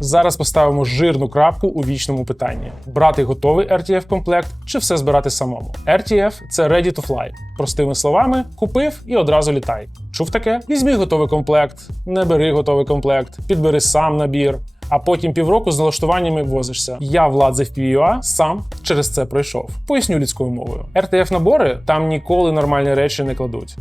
Зараз поставимо жирну крапку у вічному питанні: брати готовий RTF комплект чи все збирати самому. RTF – це ready to fly. Простими словами, купив і одразу літай. Чув таке? Візьми готовий комплект, не бери готовий комплект, підбери сам набір. А потім півроку з налаштуваннями возишся. Я Влад з FPUA сам через це пройшов. Поясню людською мовою. RTF набори там ніколи нормальні речі не кладуть,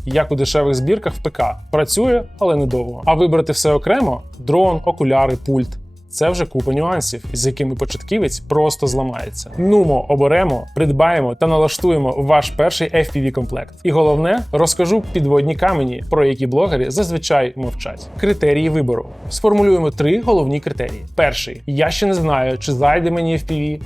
як у дешевих збірках в ПК. Працює, але недовго. А вибрати все окремо: дрон, окуляри, пульт. Це вже купа нюансів, з якими початківець просто зламається. Нумо, оберемо, придбаємо та налаштуємо ваш перший FPV комплект. І головне, розкажу підводні камені, про які блогери зазвичай мовчать. Критерії вибору. Сформулюємо три головні критерії. Перший я ще не знаю, чи зайде мені FPV,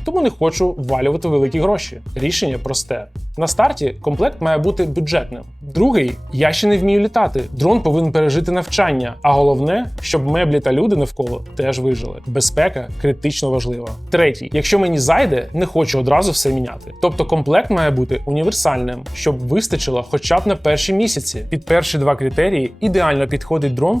тому не хочу ввалювати великі гроші. Рішення просте. На старті комплект має бути бюджетним. Другий я ще не вмію літати. Дрон повинен пережити навчання. А головне, щоб меблі та люди навколо теж вижили. Безпека критично важлива. Третій, якщо мені зайде, не хочу одразу все міняти. Тобто комплект має бути універсальним, щоб вистачило хоча б на перші місяці. Під перші два критерії ідеально підходить дрон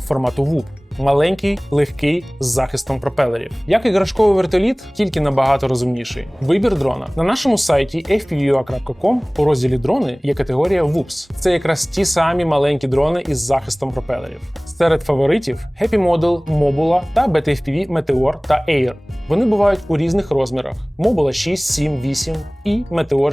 формату WUP. Маленький, легкий з захистом пропелерів. Як іграшковий вертоліт, тільки набагато розумніший. Вибір дрона на нашому сайті fpvua.com у розділі дрони є категорія WUPS. Це якраз ті самі маленькі дрони із захистом пропелерів. Серед фаворитів Happy Model, Mobula та BTFPV Meteor та Air. Вони бувають у різних розмірах: Mobula 6, 7, 8 і Meteor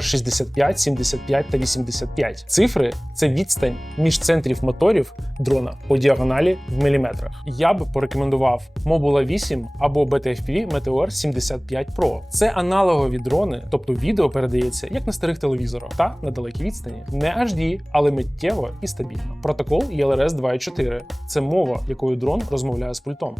65, 75 та 85. Цифри це відстань між центрів моторів дрона по діагоналі в міліметрах. Я б порекомендував Mobula 8 або BTFPV Meteor 75 Pro. Це аналогові дрони, тобто відео передається як на старих телевізорах та на далекій відстані. Не HD, але миттєво і стабільно. Протокол ELRS 2.4 – це мова, якою дрон розмовляє з пультом.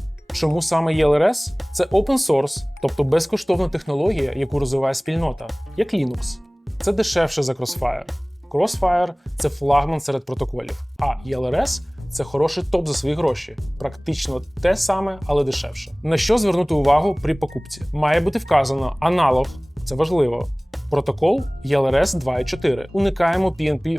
Чому саме ELRS? Це open source, тобто безкоштовна технологія, яку розвиває спільнота, як Linux. Це дешевше за Crossfire. Crossfire – це флагман серед протоколів, а ELRS – це хороший топ за свої гроші. Практично те саме, але дешевше. На що звернути увагу при покупці? Має бути вказано аналог, це важливо. Протокол ELRS 2.4. Уникаємо PNP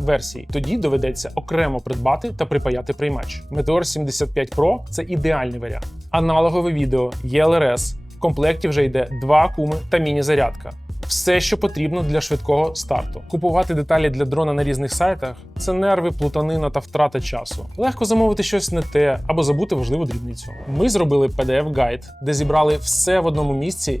версій. Тоді доведеться окремо придбати та припаяти приймач. Meteor 75 Pro це ідеальний варіант. Аналогове відео ELRS. В комплекті вже йде два акуми та міні-зарядка. Все, що потрібно для швидкого старту. Купувати деталі для дрона на різних сайтах це нерви, плутанина та втрата часу. Легко замовити щось не те або забути важливу дрібницю. Ми зробили pdf гайд де зібрали все в одному місці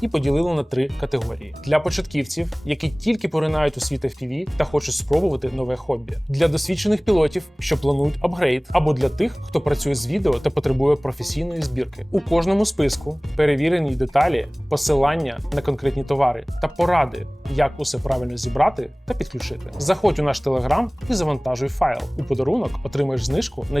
і поділили на три категорії: для початківців, які тільки поринають у світ FPV та хочуть спробувати нове хобі, для досвідчених пілотів, що планують апгрейд, або для тих, хто працює з відео та потребує професійної збірки. У кожному списку перевірені деталі, посилання на конкретні товари та поради, як усе правильно зібрати та підключити. Заходь у наш телеграм і завантажуй файл. У подарунок отримаєш знижку на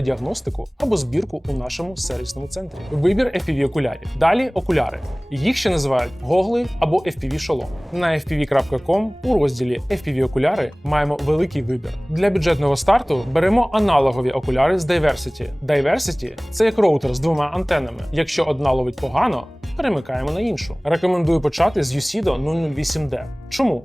діагностику або збірку у нашому сервісному центрі. Вибір FPV окулярів. Далі окуляри. Їх ще називають гогли або FPV шолом. На fpv.com у розділі FPV окуляри маємо великий вибір. Для бюджетного старту беремо аналогові окуляри з Diversity. Diversity – це як роутер з двома антенами. Якщо одна ловить погано, перемикаємо на іншу. Рекомендую почати з Юсідо 008D. Чому?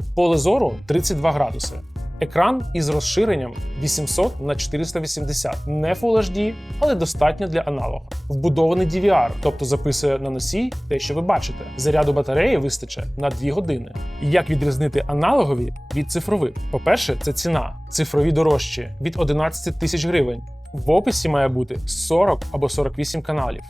Поле зору 32 градуси. Екран із розширенням 800 на 480, не Full HD, але достатньо для аналогу. Вбудований DVR, тобто записує на носій те, що ви бачите. Заряду батареї вистачить на 2 години. Як відрізнити аналогові від цифрових? По-перше, це ціна. Цифрові дорожчі від 11 тисяч гривень. В описі має бути 40 або 48 каналів.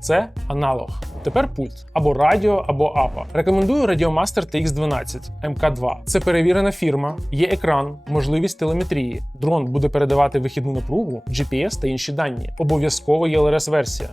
Це аналог. Тепер пульт або радіо, або апа. Рекомендую Radiomaster TX12 MK2. Це перевірена фірма, є екран, можливість телеметрії. Дрон буде передавати вихідну напругу, GPS та інші дані. Обов'язково є LRS версія.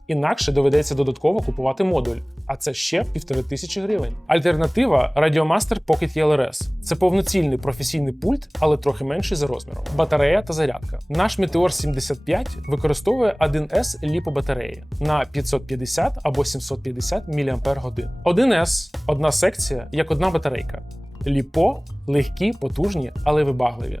Інакше доведеться додатково купувати модуль, а це ще півтори тисячі гривень. Альтернатива Radiomaster Pocket ELRS. Це повноцільний професійний пульт, але трохи менший за розміром. Батарея та зарядка. Наш Meteor 75 використовує 1С ліпобатареї на 550 або 750 мАч. 1С одна секція як одна батарейка. Ліпо Легкі, потужні, але вибагливі.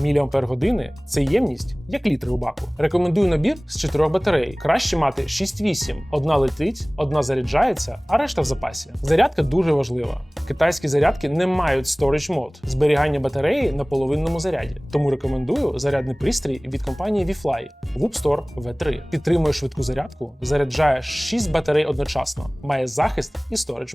Міліампер години це ємність, як літри у баку. Рекомендую набір з чотирьох батарей. Краще мати 6-8. Одна летить, одна заряджається, а решта в запасі. Зарядка дуже важлива. Китайські зарядки не мають storage мод зберігання батареї на половинному заряді. Тому рекомендую зарядний пристрій від компанії VFly Whoop Store V3. Підтримує швидку зарядку, заряджає 6 батарей одночасно, має захист і storage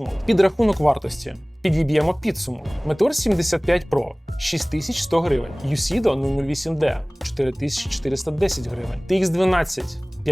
мод. Підрахунок вартості. Підіб'ємо підсумок. Meteor 75 Pro 6100 гривень, Юсідо 008D 4410 гривень, TX12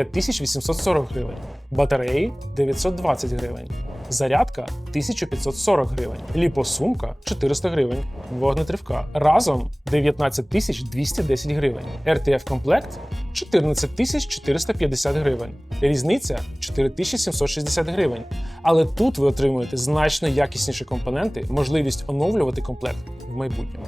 5840 гривень, батареї 920 гривень, зарядка 1540 гривень, ліпосумка 400 гривень, вогнетривка. Разом 19210 гривень, RTF комплект 14450 гривень, різниця 4760 гривень. Але тут ви отримуєте значно якісніші компоненти, можливість оновлювати комплект в майбутньому.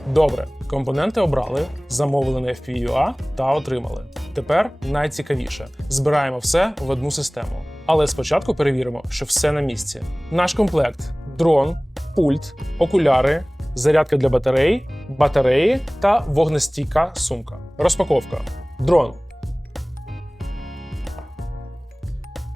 Добре, компоненти обрали, замовили на FPUA та отримали. Тепер найцікавіше: збираємо все в одну систему. Але спочатку перевіримо, що все на місці. Наш комплект: дрон, пульт, окуляри, зарядка для батарей, батареї та вогнестійка сумка. Розпаковка. Дрон.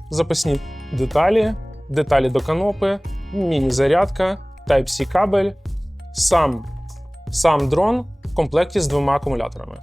Запасні деталі, деталі до канопи, міні-зарядка, Type-C кабель, сам, сам дрон в комплекті з двома акумуляторами.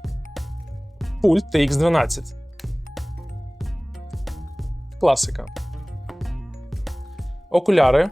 Пульт TX12. Класика. Окуляри.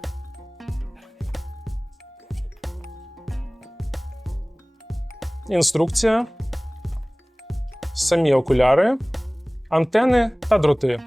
Інструкція. Самі окуляри, антени та дроти.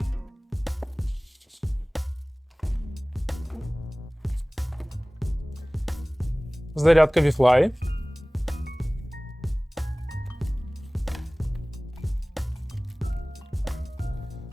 Зарядка Wi-Fi.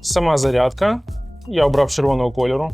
Сама зарядка. Я обрав червоного кольору.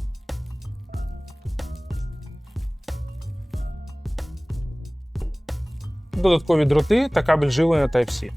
Додаткові дроти та кабель живлення Type-C.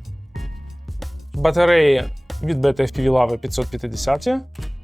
Батареї від BTFPV Lava 550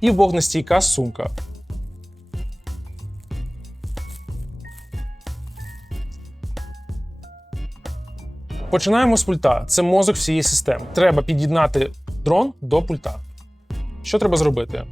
і вогнестійка сумка. Починаємо з пульта. Це мозок всієї системи. Треба під'єднати дрон до пульта. Що треба зробити?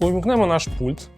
Увімкнемо наш пульт,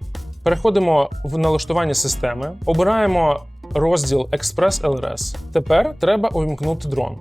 переходимо в налаштування системи, обираємо розділ Express LRS. Тепер треба увімкнути дрон.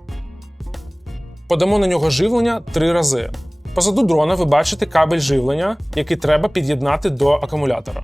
Подамо на нього живлення три рази. Позаду дрона ви бачите кабель живлення, який треба під'єднати до акумулятора.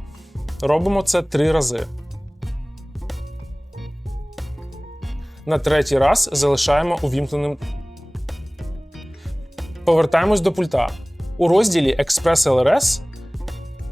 Робимо це три рази. На третій раз залишаємо увімкненим. Повертаємось до пульта. У розділі Express LRS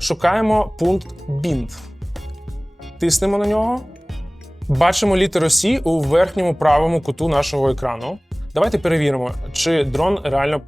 шукаємо пункт Bind. Тиснемо на нього. Бачимо літеру C у верхньому правому куту нашого екрану. Давайте перевіримо, чи дрон реально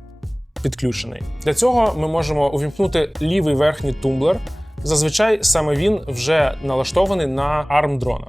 підключений. Для цього ми можемо увімкнути лівий верхній тумблер. Зазвичай саме він вже налаштований на ARM дрона.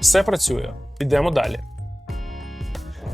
Все працює. Йдемо далі.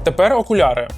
Тепер окуляри.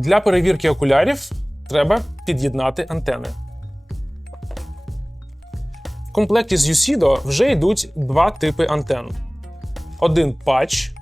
Для перевірки окулярів треба під'єднати антени. В комплекті з Юсідо вже йдуть два типи антен: один патч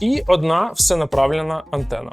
і одна всенаправлена антена.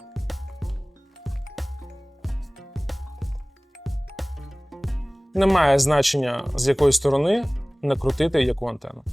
Немає значення, з якої сторони накрутити яку антенну.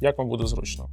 Як вам буде зручно.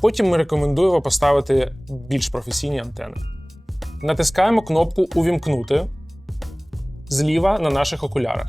Потім ми рекомендуємо поставити більш професійні антени. Натискаємо кнопку Увімкнути зліва на наших окулярах.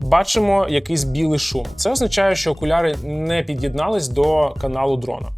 Бачимо якийсь білий шум. Це означає, що окуляри не під'єднались до каналу дрона.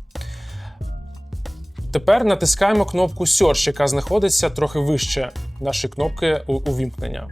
Тепер натискаємо кнопку Search, яка знаходиться трохи вище нашої кнопки увімкнення.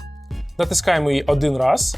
Натискаємо її один раз,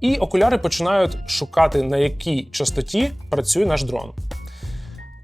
і окуляри починають шукати, на якій частоті працює наш дрон.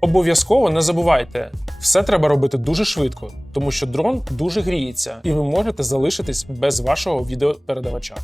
Обов'язково не забувайте, все треба робити дуже швидко, тому що дрон дуже гріється, і ви можете залишитись без вашого відеопередавача.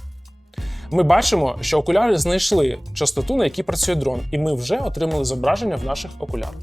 Ми бачимо, що окуляри знайшли частоту, на якій працює дрон, і ми вже отримали зображення в наших окулярах.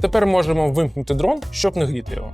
Тепер можемо вимкнути дрон, щоб не гріти його.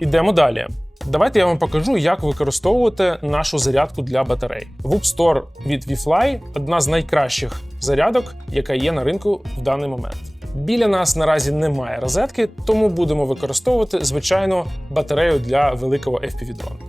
Ідемо далі. Давайте я вам покажу, як використовувати нашу зарядку для батарей. Whoop Store від VFly – одна з найкращих зарядок, яка є на ринку в даний момент. Біля нас наразі немає розетки, тому будемо використовувати звичайну батарею для великого FPV-дрона.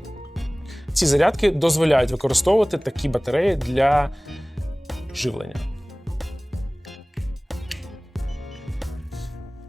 Ці зарядки дозволяють використовувати такі батареї для живлення.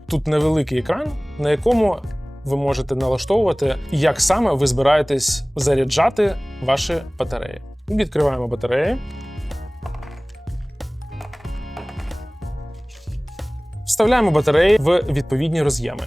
Тут невеликий екран, на якому ви можете налаштовувати, як саме ви збираєтесь заряджати ваші батареї. Відкриваємо батареї. Вставляємо батареї в відповідні роз'єми.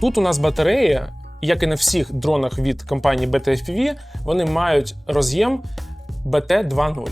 Тут у нас батареї, як і на всіх дронах від компанії BTFPV, вони мають роз'єм BT 2.0.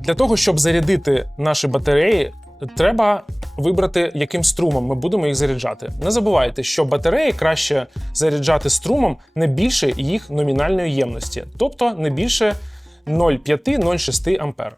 Для того, щоб зарядити наші батареї, треба вибрати, яким струмом ми будемо їх заряджати. Не забувайте, що батареї краще заряджати струмом не більше їх номінальної ємності, тобто не більше 0,5-0,6 ампер.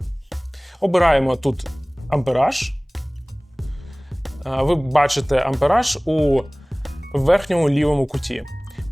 Обираємо тут ампераж. Ви бачите ампераж у верхньому лівому куті.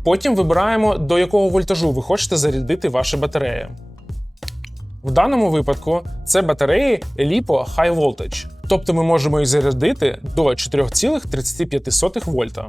Потім вибираємо, до якого вольтажу ви хочете зарядити ваші батареї. В даному випадку це батареї LiPo High Voltage, тобто ми можемо їх зарядити до 4,35 вольта.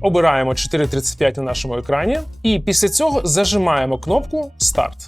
Обираємо 4,35 на нашому екрані, і після цього зажимаємо кнопку Старт.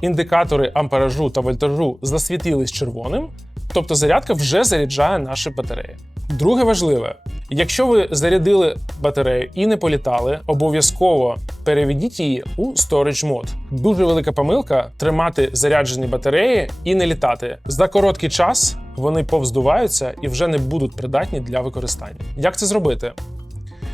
Індикатори амперажу та вольтажу засвітились червоним, тобто зарядка вже заряджає наші батареї. Друге важливе: якщо ви зарядили батарею і не політали, обов'язково переведіть її у Storage Mode. Дуже велика помилка тримати заряджені батареї і не літати. За короткий час вони повздуваються і вже не будуть придатні для використання. Як це зробити?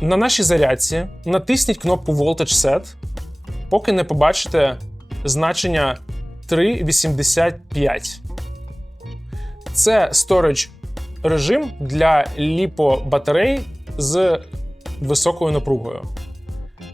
На нашій зарядці натисніть кнопку Voltage Set, поки не побачите значення 3,85. Це storage режим для ліпо-батарей з високою напругою.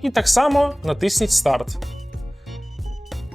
І так само натисніть старт.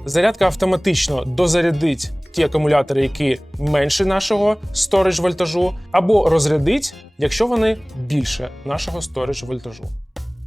Зарядка автоматично дозарядить ті акумулятори, які менше нашого storage вольтажу, або розрядить, якщо вони більше нашого storage вольтажу.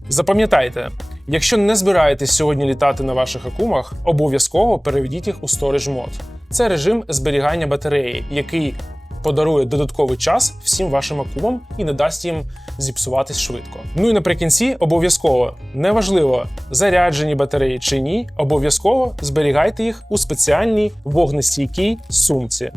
Запам'ятайте, якщо не збираєтесь сьогодні літати на ваших акумах, обов'язково переведіть їх у Storage Mode. Це режим зберігання батареї, який подарує додатковий час всім вашим акумам і не дасть їм зіпсуватись швидко. Ну і наприкінці обов'язково неважливо, заряджені батареї чи ні, обов'язково зберігайте їх у спеціальній вогнестійкій сумці.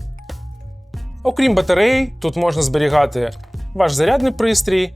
Окрім батарей, тут можна зберігати ваш зарядний пристрій,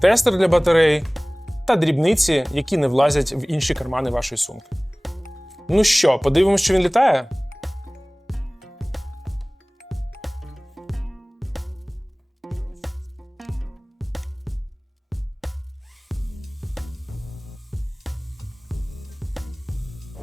тестер для батарей та дрібниці, які не влазять в інші кармани вашої сумки. Ну що, подивимося, що він літає?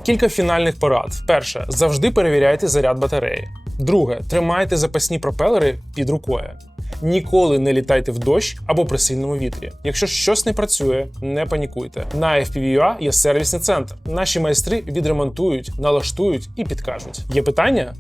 Кілька фінальних порад. Перше, завжди перевіряйте заряд батареї. Друге, тримайте запасні пропелери під рукою. Ніколи не літайте в дощ або при сильному вітрі. Якщо щось не працює, не панікуйте. На FPV.ua є сервісний центр. Наші майстри відремонтують, налаштують і підкажуть. Є питання?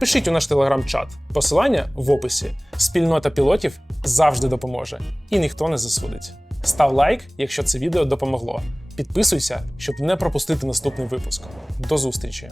Пишіть у наш телеграм-чат. Посилання в описі. Спільнота пілотів завжди допоможе, і ніхто не засудить. Став лайк, якщо це відео допомогло. Підписуйся, щоб не пропустити наступний випуск. До зустрічі!